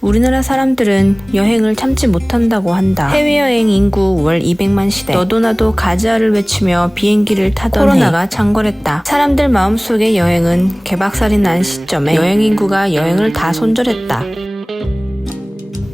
우리나라 사람들은 여행을 참지 못한다고 한다. 해외여행 인구 월 200만 시대. 너도 나도 가자를 외치며 비행기를 타던 코로나가 창궐했다. 사람들 마음속에 여행은 개박살이 난 시점에 여행 인구가 여행을 다 손절했다.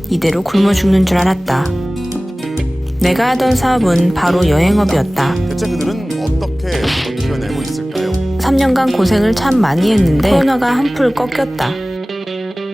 이대로 굶어 죽는 줄 알았다. 내가 하던 사업은 바로 여행업이었다. 대체 그들은 어떻게 버텨내고 있을까요? 3년간 고생을 참 많이 했는데 코로나가 한풀 꺾였다.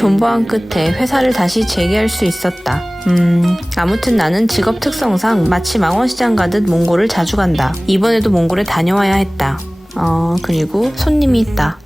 돈버한 끝에 회사를 다시 재개할 수 있었다. 음, 아무튼 나는 직업 특성상 마치 망원시장 가듯 몽골을 자주 간다. 이번에도 몽골에 다녀와야 했다. 어, 그리고 손님이 있다.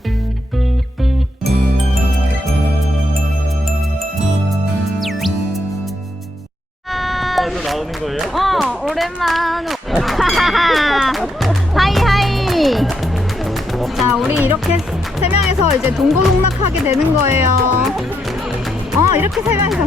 또 나오는 거예요? 어, 오랜만. 하이 하이. 자, 우리 이렇게 세 명에서 이제 동고동락하게 되는 거예요. 어, 이렇게 세 명이서.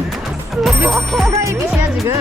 우리 프라이빗이야 지금.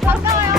반가워요.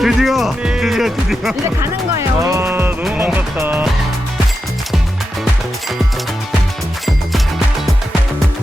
드디어 드디어 드디어 이제 가는 거예요. 우리. 아 너무 반갑다.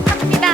갑니다.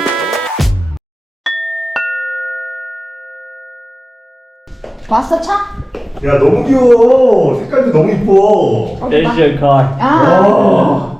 왔어 차? 야 너무 귀여워 색깔도 너무 이뻐 에이시안 카. 아.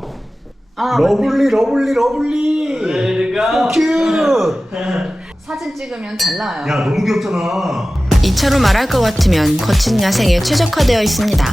아, 러블리 러블리 러블리 레디가. 큐! 사진 찍으면 잘 나와요. 야 너무 귀엽잖아 이차로 말할 것 같으면 거친 야생에 최적화되어 있습니다.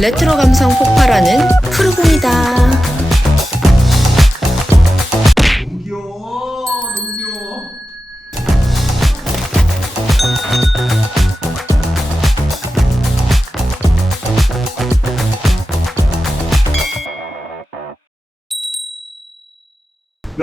레트로 감성 폭발하는 푸르공이다.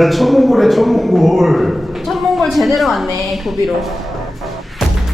나 천몽골에 천몽골 천몽골 제대로 왔네 고비로.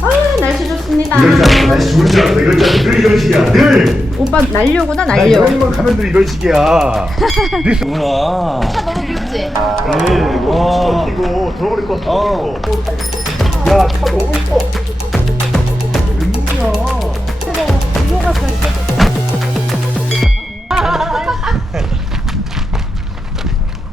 아 날씨 좋습니다. 이럴 줄 알았어 날씨 좋을 줄 알았어 이럴 줄 알았어 늘 이런 식이야 늘 오빠 날려구나 나 날려. 여행만 가면 늘 이런 식이야 뭐야? 차 너무 귀엽지? 네, 이거 이거 들어버릴 것 같아 어. 야차 너무 이뻐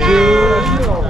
땡큐.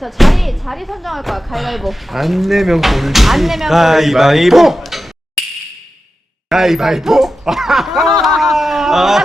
자 자리 자리 선정할 거야 가위바위보. 안 내면 꼴찌 안 내면 가위바위보. 가위바위보 아,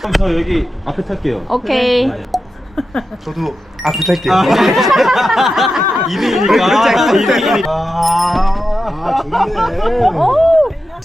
그럼 저 여기 앞에 탈게요. 오케이. 저도 앞에 탈게요 아, 2등이니까. 2등이니까. 아 좋네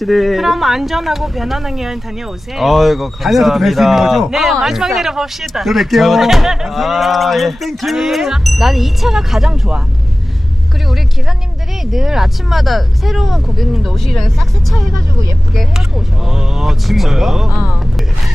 그럼 안전하고 편안한 여행 다녀오세요. 아이고 다녀도 뵐수 있는 거죠? 네, 마지막에 내려봅시다. 또 뵐게요 아, 예. 땡큐 나는 이 차가 가장 좋아. 그리고 우리 기사님들이 늘 아침마다 새로운 고객님도 오시기 전에 싹 세차 해가지고 예쁘게 해놓고 오셔. 아, 진짜요? 어.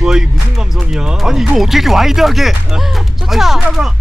와, 이게 무슨 감성이야? 아니 이거 어떻게 이렇게 와이드하게 좋죠? 아니 시야가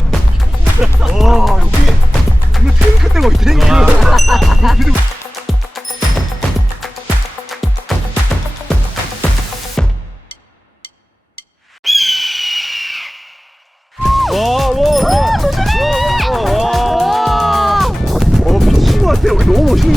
와 여기 이거 탱크 때 거의 탱크 여기도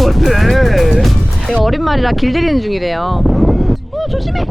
것 같아 내가 어린 말이라 길들이는 중이래요. 어 조심해.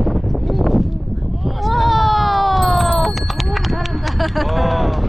와. 잘한다. 와.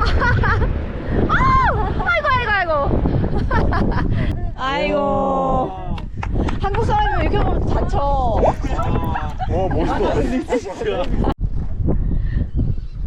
아이고 아이고 아이고. 아이고. 한국 사람이면 이렇게 보면 다쳐. 어 멋있어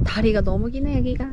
다리가 너무 기네 여기가.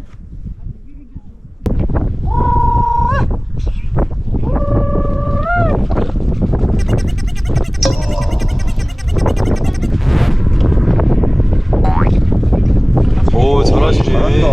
오, 잘하시네. 잘한다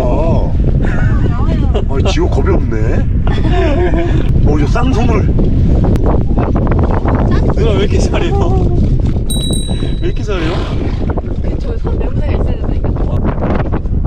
아 지호 겁이 없네 어저 쌍수물 누나 왜 이렇게 잘해, 너? 왜 이렇게 잘해요? 저손 냄새가 있어야 된다니까.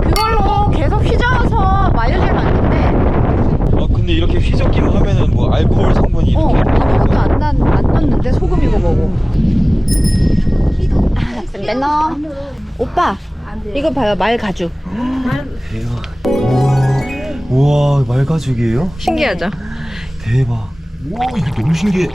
그걸로 계속 휘저어서 말려주면 안 된대. 아, 근데 이렇게 휘젓기만 하면은 뭐 알코올 성분이 어, 이렇게. 아무것도 안, 난, 안 넣었는데 소금이고 뭐고. 아, 매너. 오빠, 이거 봐요, 말 가죽. 우와, 말가죽이에요? 신기하죠? 대박. 와 이게 너무 신기해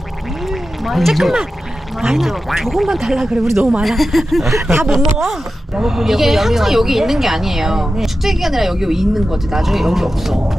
잠깐만. 아니야, 조금만 달라 그래. 우리 너무 많아. 다 못 먹어. 이게 항상 여기 있는 게 아니에요. 축제 기간이라 여기 있는 거지. 나중에 여기 없어.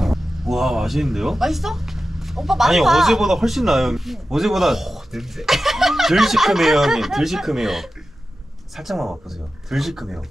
와 맛있는데요? 맛있어? 오빠 많이 아니 봐. 어제보다 훨씬 나아요. 어제보다 냄새. 덜 시큼해요 형님. 덜 시큼해요. 살짝만 맛보세요. 덜 시큼해요.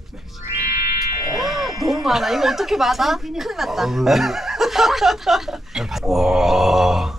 너무 많아. 이거 어떻게 받아? 큰일 났다. 와.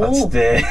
맛있대.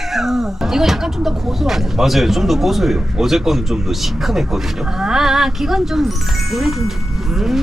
이건 약간 좀 더 고소하네. 맞아요. 좀 더 고소해요. 어제 거는 좀 더 시큼했거든요. 아, 그건 좀 오래된 적.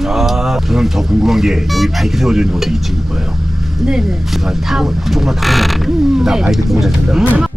아 저는 더 궁금한 게 여기 바이크 세워져 있는 것도 이 친구 거예요. 네네. 그래서 아주 다- 조금- 조금만 타고 음, 나 네. 바이크 너무 잘 탄다. 오,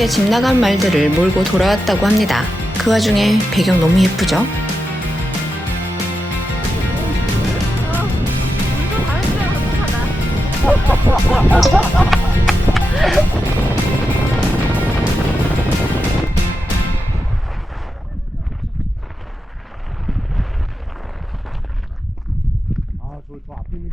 그렇게 집 나간 말들을 몰고 돌아왔다고 합니다. 그 와중에 배경 너무 예쁘죠?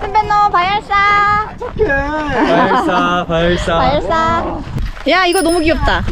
스배너 바열사. 발사 발사. 바열사. 야 이거 너무 귀엽다.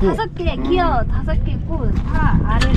다섯 개 기어 다섯 개고 다 아래로.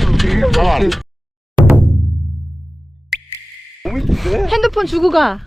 핸드폰 주고 가.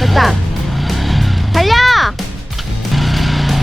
됐다. 달려.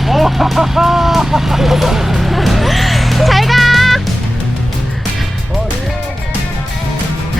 잘 가.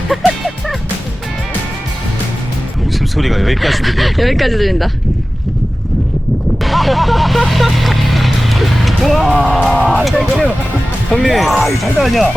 소리가 여기까지 들려. 여기까지 들린다. 형님. 아 이거 장난 아니야.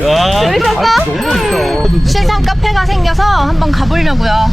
아, 재밌었어? 너무 멋있다. 신상 카페가 생겨서 한번 가보려고요.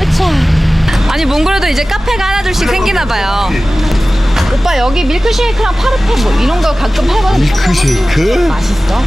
으차. 아니 몽골에도 이제 카페가 하나둘씩 생기나 봐요. 오빠 여기 밀크쉐이크랑 파르페 뭐 이런 거 가끔 팔거든. 밀크쉐이크? 맛있어.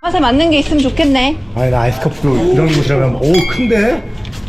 맛에 맞는 게 있으면 좋겠네. 아니 나 아이스커피도 이런 곳이라면 오 큰데?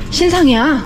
신상이야.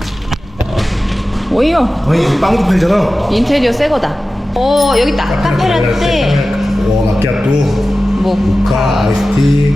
오이요. 아니 빵도 팔잖아. 인테리어 새 거다. 오 여기 있다. 카페라떼. 와 마키아또, 뭐 모카, 아이스티.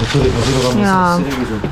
어떻게 야. 들어가면서 쓰레기 좀.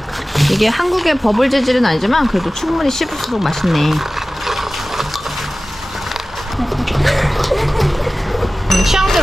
이게 한국의 버블 재질은 아니지만 그래도 충분히 씹을수록 맛있네.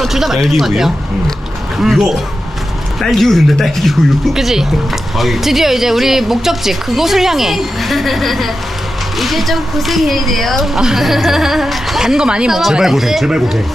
음, 취향대로 둘 다 맛있는 딸기 것 같아요. 이거 딸기 우유인데 딸기 우유. 그지? 아이, 드디어 이제 우리 목적지 그곳을 향해 이제 좀 고생해야 돼요. 단 거 많이 먹어야 제발 돼. 고생, 제발 고생.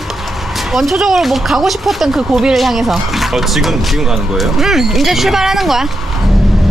원초적으로 뭐 가고 싶었던 그 고비를 향해서. 어 지금 지금 가는 거예요? 음, 이제 출발하는 거야.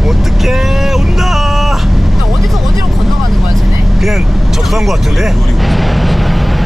어떡해 온다. 어디서 어디로 건너가는 거야, 쟤네? 그냥 접수한 것 같은데.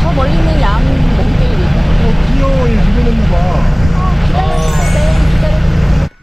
저 멀리 있는 양. 귀여워 이 누구는 봐.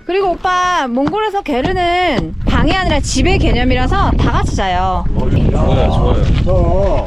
그리고 오빠 몽골에서 게르는 방이 아니라 집의 개념이라서 다 같이 자요. 좋아요 좋아요. 저.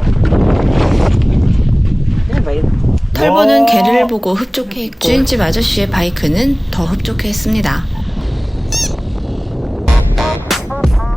털보는 개를 보고 흡족해했고 주인집 아저씨의 바이크는 더 흡족해했습니다.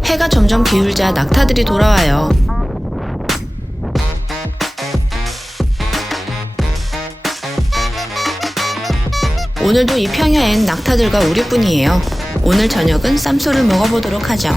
해가 점점 기울자 낙타들이 돌아와요. 오늘도 이 평야엔 낙타들과 우리뿐이에요. 오늘 저녁은 쌈소를 먹어보도록 하죠.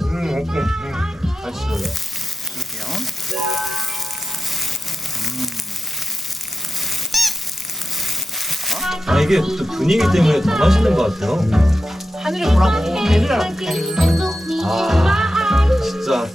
음, 오케이. 음. 아 이게 또 분위기 때문에 더 맛있는 것 같아요. 하늘을 보라고. 배들라고. 아 진짜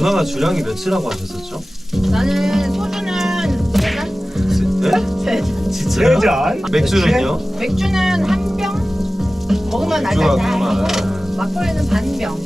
누나가 주량이 몇이라고 하셨었죠? 나는 소주는 네 잔? 네? 진짜요? 세 잔. 맥주는요? 맥주는 한 병? 먹으면. 그만. 막걸리는 반 병.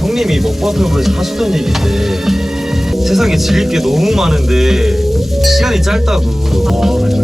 형님이 먹방클럽에서 하시던 얘기인데 세상에 즐길 게 너무 많은데 시간이 짧다고.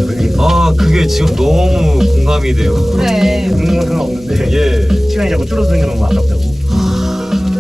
그게. 아 그게 지금 너무 공감이 돼요. 그래. 그런 건 상관없는데. 예. 시간이 자꾸 줄어드는 게 너무 아깝다고.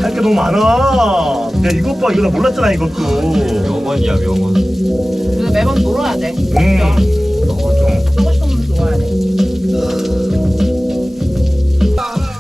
할 게 너무 많아. 야, 이것 봐. 이거 나 몰랐잖아, 이것도. 명언이야 명언. 그래서 매번 놀아야 돼. 음. 너무 좀. 하고 싶으면 놀아야 돼.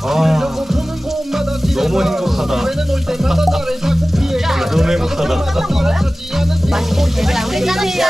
아 너무 행복하다. 너무 행복하다. 짠합시다.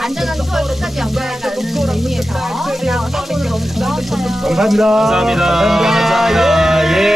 안전한 투어 끝까지 연결해가는 의미에서 선생님 너무 고마웠어요. 감사합니다. 감사합니다. 감사합니다. 예.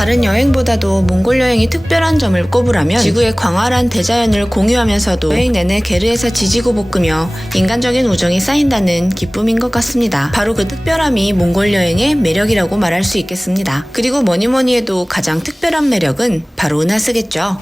다른 여행보다도 몽골 여행이 특별한 점을 꼽으라면 지구의 광활한 대자연을 공유하면서도 여행 내내 게르에서 지지고 볶으며 인간적인 우정이 쌓인다는 기쁨인 것 같습니다. 바로 그 특별함이 몽골 여행의 매력이라고 말할 수 있겠습니다. 그리고 뭐니 뭐니 해도 가장 특별한 매력은 바로 은하스겠죠.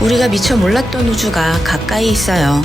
우리가 미처 몰랐던 우주가 가까이 있어요.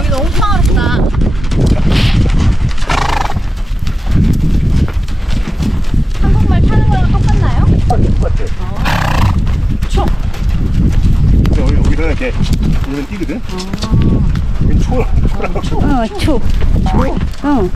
여기 너무 평화롭다. 한국말 타는 거랑 똑같나요? 똑같아. 초. 여기, 여기서 이렇게 눈을 띄거든? 여기 초, 초라고 초. 어, 초. 어.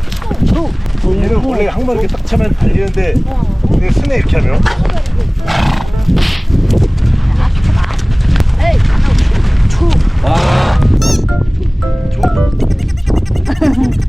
얘는 원래 항만 이렇게 딱 차면 달리는데, 그냥 스네 이렇게 하면.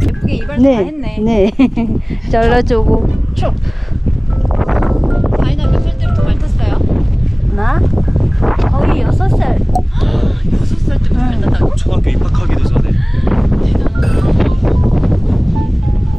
예쁘게 이발 네. 다 했네. 네. 잘라주고. 다이나 몇 살 때부터 말 탔어요? 나? 거의 여섯 살. 초등학교 입학하기도 전에.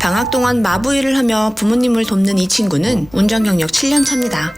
방학 동안 마부 일을 하며 부모님을 돕는 이 친구는 운전 경력 7년 차입니다.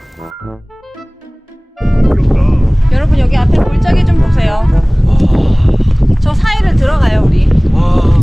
여러분 여기 앞에 골짜기 좀 보세요. 저 사이를 들어가요 우리. 와.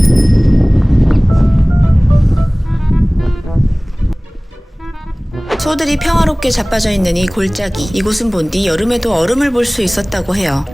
소들이 평화롭게 자빠져 있는 이 골짜기. 이곳은 본디 여름에도 얼음을 볼 수 있었다고 해요.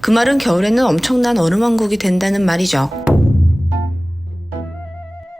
그 말은 겨울에는 엄청난 얼음왕국이 된다는 말이죠.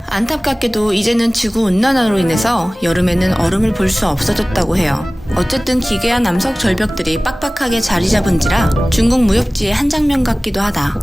안타깝게도 이제는 지구 온난화로 인해서 여름에는 얼음을 볼 수 없어졌다고 해요. 어쨌든 기괴한 남석 절벽들이 빡빡하게 자리 잡은지라 중국 무역지의 한 장면 같기도 하다.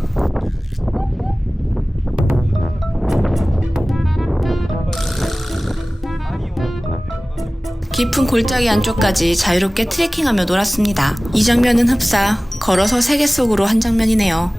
깊은 골짜기 안쪽까지 자유롭게 트레킹하며 놀았습니다. 이 장면은 흡사 걸어서 세계 속으로 한 장면이네요.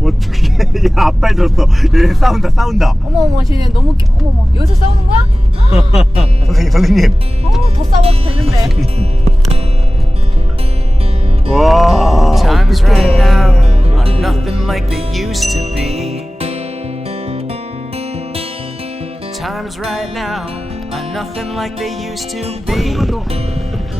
어떻게, 야, 앞발 들었어. 얘 싸운다, 싸운다. 어머 어머 쟤네 너무 귀... 어머 어머 여기서 싸우는 거야? 선생님, 선생님. 어더 싸워도 되는데. 와. Times right now are nothing like they used to be. Times right now are nothing like they used to be.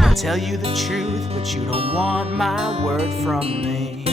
I'll tell you the truth, but you don't want my word from me.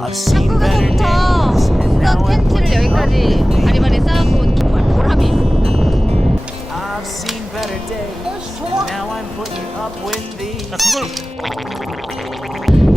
I've seen better days, and now I'm putting up 여기까지 바리바리 쌓아서 온 보람이 있습니다. I've seen better days. Now I'm putting up with these.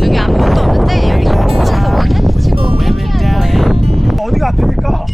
여기 아무것도 없는데 여기 한국에서 오늘 텐트 치고 캠핑할 거예요. 어디가 앞입니까?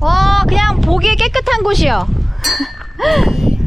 어 그냥 보기에 깨끗한 곳이요.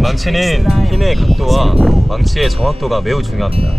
망치는 핀의 각도와 망치의 정확도가 매우 중요합니다.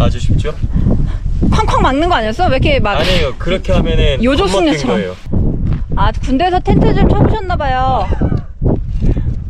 아주 쉽죠? 쾅쾅 막는 거 아니었어? 왜 이렇게 막 아니에요. 그렇게 하면은 요조 겁먹는 숙녀처럼. 거예요. 아 군대에서 텐트 좀 쳐보셨나 봐요.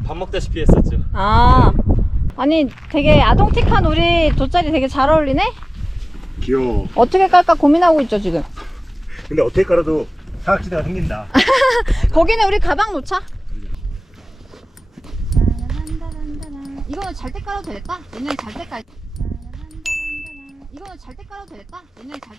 밥 먹다시피 했었죠. 아 아니 되게 아동틱한 우리 돗자리 되게 잘 어울리네. 귀여워. 어떻게 깔까 고민하고 있죠 지금. 근데 어떻게 깔아도 사각지대가 생긴다. 거기는 우리 가방 놓자. 이거는 잘 때 깔아도 되겠다. 옛날에 잘 때 깔. 이거는 잘 때 깔아도 되겠다. 옛날에 잘.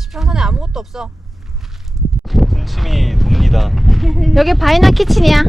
지평선에 아무것도 없어. 동심이 돕니다. 여기 바이나 키친이야.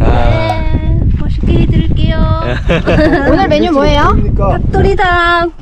아, 맛있게 해드릴게요. 오늘 메뉴 뭐예요? 그러니까 닭도리탕.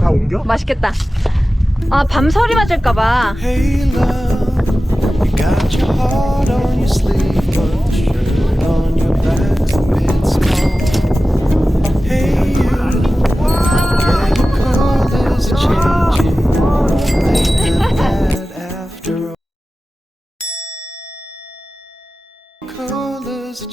다 옮겨? 맛있겠다. 아, 밤 소리 맞을까봐. Hey love, you got your heart on your sleeve, but the shirt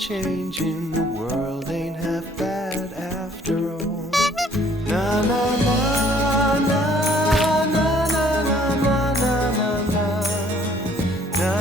changing, the world ain't half bad after all. Na na na na na na na na na na na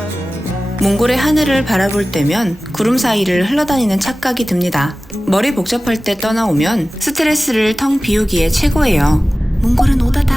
na 몽골의 하늘을 바라볼 때면 구름 사이를 흘러다니는 착각이 듭니다. 머리 복잡할 때 떠나오면 스트레스를 텅 비우기에 최고예요. 몽골은 오다다.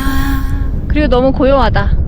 그리고 너무 고요하다.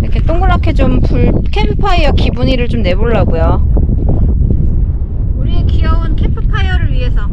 이렇게 동그랗게 좀 불, 캠프파이어 기분이를 좀 내보려고요. 우리의 귀여운 캠프파이어를 위해서.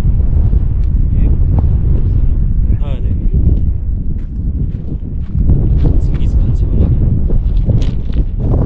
사야 돼. 승기스 반지만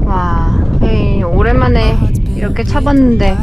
와, 에이, 오랜만에 이렇게 차봤는데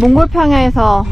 몽골 평야에서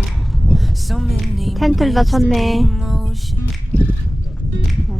텐트를 다 쳤네. 어,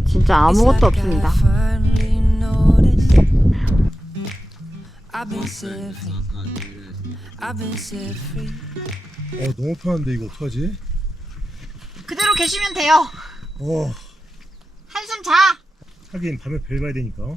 진짜 아무것도 없습니다. 어 너무 편한데 이거 어떡하지? 그대로 계시면 돼요. 어 한숨 자. 하긴 밤에 벨 봐야 되니까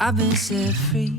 I've been set free.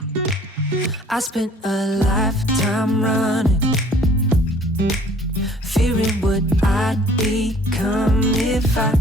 I spent a lifetime running, fearing what I'd become if I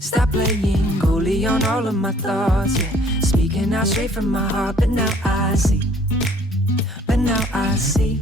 stopped playing goalie on all of my thoughts. Yeah, speaking out straight from my heart, but now I see. But now I see.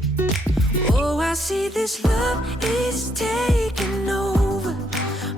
Oh, I see this love is taking over,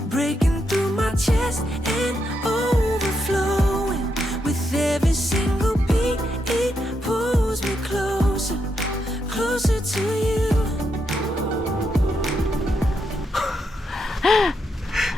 breaking through my chest and overflowing. With every single beat, it pulls me closer, closer to you.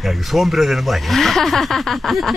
야 이거 소원 빌어야 되는 거 아니야?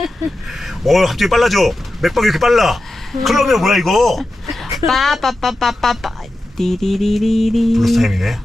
어 갑자기 빨라져 맥박이 이렇게 빨라 클럽이야 뭐야 이거 빠빠빠빠빠빠. 디리리리리. 블루스타임이네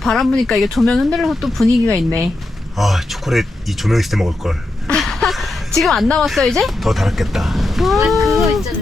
바람 부니까 이게 조명 흔들려서 또 분위기가 있네. 아 초콜릿 이 조명 있을 때 먹을 걸더 지금 안 나왔어 이제? 달았겠다 그거 있잖아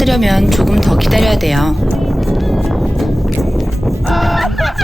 뜨려면 조금 더 기다려야 돼요.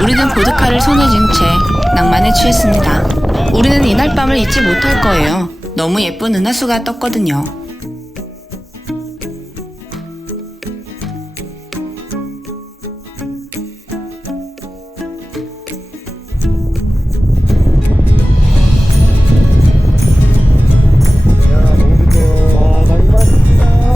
우리는 보드카를 손에 쥔 채 낭만에 취했습니다. 우리는 이날 밤을 잊지 못할 거예요. 너무 예쁜 은하수가 떴거든요.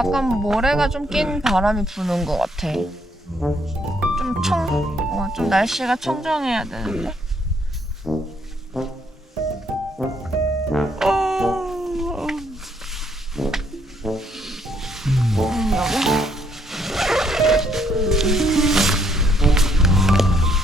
약간 모래가 좀 낀 바람이 부는 것 같아. 좀 청, 어, 좀 날씨가 청정해야 되는데.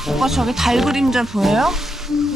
오빠 저기 달 그림자 보여요?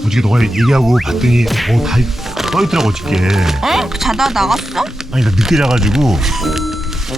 어저께 너가 얘기하고 봤더니 어달 떠있더라고 어저께 에? 자다 나갔어? 아니 나 늦게 자가지고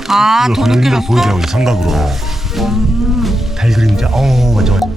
아, 더 그런 걸 느껴졌어? 보여드려요 삼각으로 달 그림자 어 맞아 맞아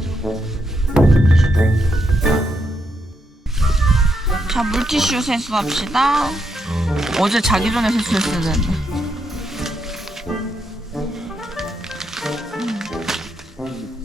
자, 물티슈 세수합시다. 어제 자기 전에 세수했어야 되는데. 음.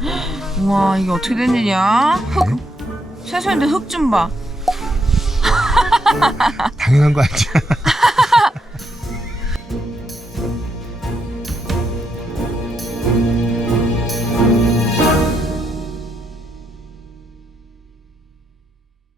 우와, 이게 어떻게 된 일이야? 흙. 세수했는데 흙 좀 봐. 당연한 거 아니야?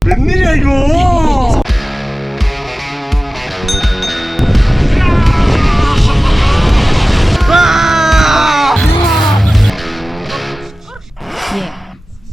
웬일이야 이거?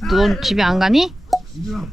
넌 집에 안 가니?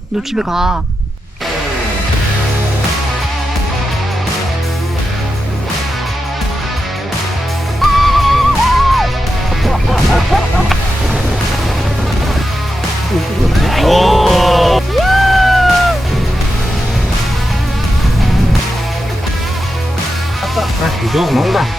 너 집에 가.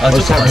아 좋다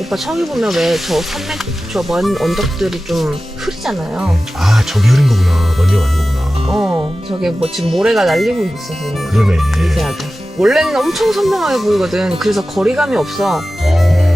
오빠 저기 보면 왜 저 산맥 저 먼 언덕들이 좀 흐리잖아요. 아 저기 흐린 거구나 먼지가 많은 거구나 어 저게 뭐 지금 모래가 날리고 있어서 그러네 미세하게. 원래는 엄청 선명하게 보이거든. 그래서 거리감이 없어.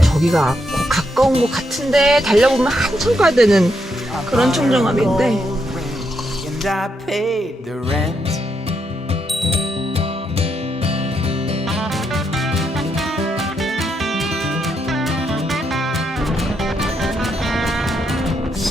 저기가 고- 가까운 것 같은데 달려보면 한참 가야 되는 그런 청정함인데 And I paid the rent.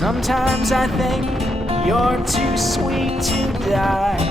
Sometimes I think you're too sweet to die.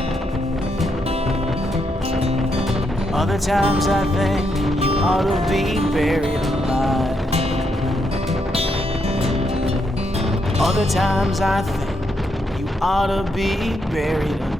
Other times I think you ought to be buried alive. Other times I think you ought to be buried alive.